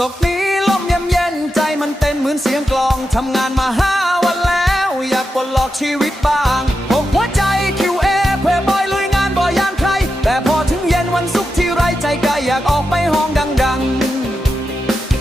ศกนี้ลมเย็นเย็นๆใจมันเต้นเหมือนเสียงกลองทำงานมาห้าวันแล้ว อยากปลดล็อกชีวิตบ้างหกหัวใจคิวเอเพื่อบอยลุยงานบ่อยางใคร แต่พอถึงเย็นวันศุกร์ที่ไรใจกายอยากออกไปห้องดัง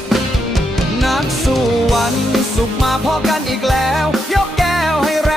ๆ นักสู้วันสุขมาพอกันอีกแล้ว ยกแก้วให้แร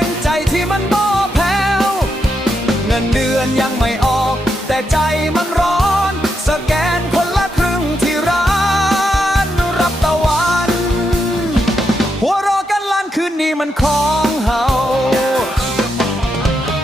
งใจที่มันบ่แพ้วเงินเดือนยังไม่ออก แต่ใจมันรอ มันของเฮา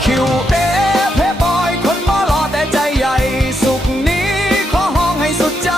คิวเอเพบอยคนบ่อแต่ใจใหญ่ สุขนี้ขอห้องให้สุดใจ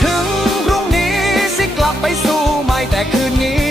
ถึงพรุ่งนี้สิกลับไปสู้ใหม่แต่คืนนี้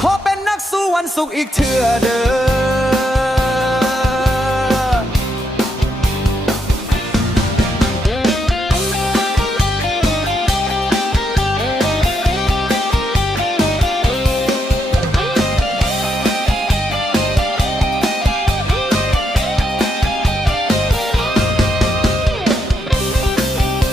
ขอเป็นนักสู้วันสุกอีกเทื่อเดิม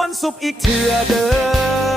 วันศุกร์อีกเถื่อเด้อ